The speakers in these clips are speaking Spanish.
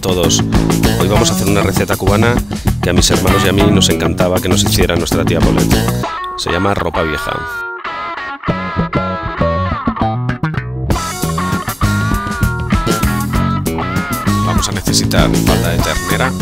todos. Hoy vamos a hacer una receta cubana que a mis hermanos y a mí nos encantaba que nos hiciera nuestra tía Polet. Se llama ropa vieja. Vamos a necesitar falda de ternera,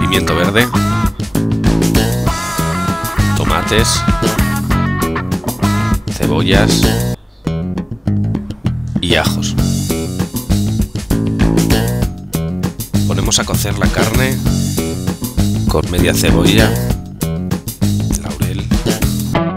pimiento verde, tomates, cebollas y ajos. Ponemos a cocer la carne con media cebolla, laurel,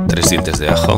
tres dientes de ajo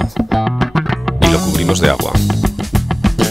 y lo cubrimos de agua.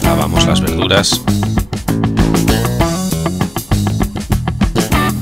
Lavamos las verduras,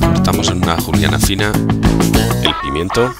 cortamos en una juliana fina el pimiento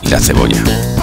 y la cebolla.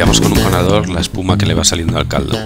Limpiamos con un conador la espuma que le va saliendo al caldo.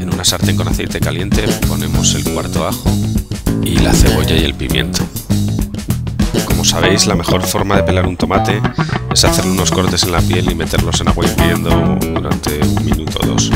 En una sartén con aceite caliente ponemos el cuarto ajo y la cebolla y el pimiento. Como sabéis, la mejor forma de pelar un tomate es hacerle unos cortes en la piel y meterlos en agua hirviendo durante un minuto o dos.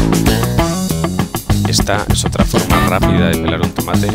Esta es otra forma rápida de pelar un tomate,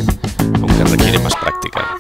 aunque requiere más práctica.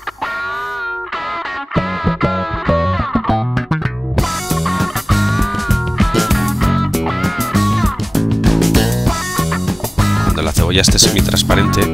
Cuando cebolla esté semi-transparente,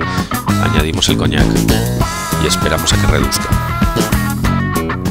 añadimos el coñac y esperamos a que reduzca.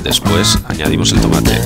Después añadimos el tomate.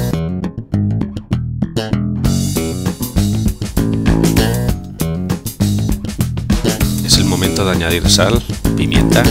Es el momento de añadir sal, pimienta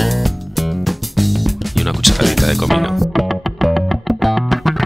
y una cucharadita de comino.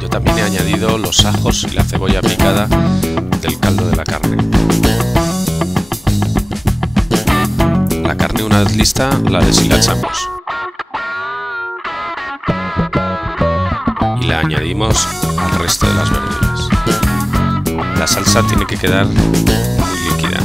Yo también he añadido los ajos y la cebolla picada del caldo de. La carne lista la deshilachamos. Y la añadimos al resto de las verduras. La salsa tiene que quedar muy líquida,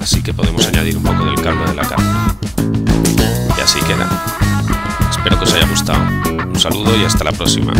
así que podemos añadir un poco del caldo de la carne. Y así queda. Espero que os haya gustado. Un saludo y hasta la próxima.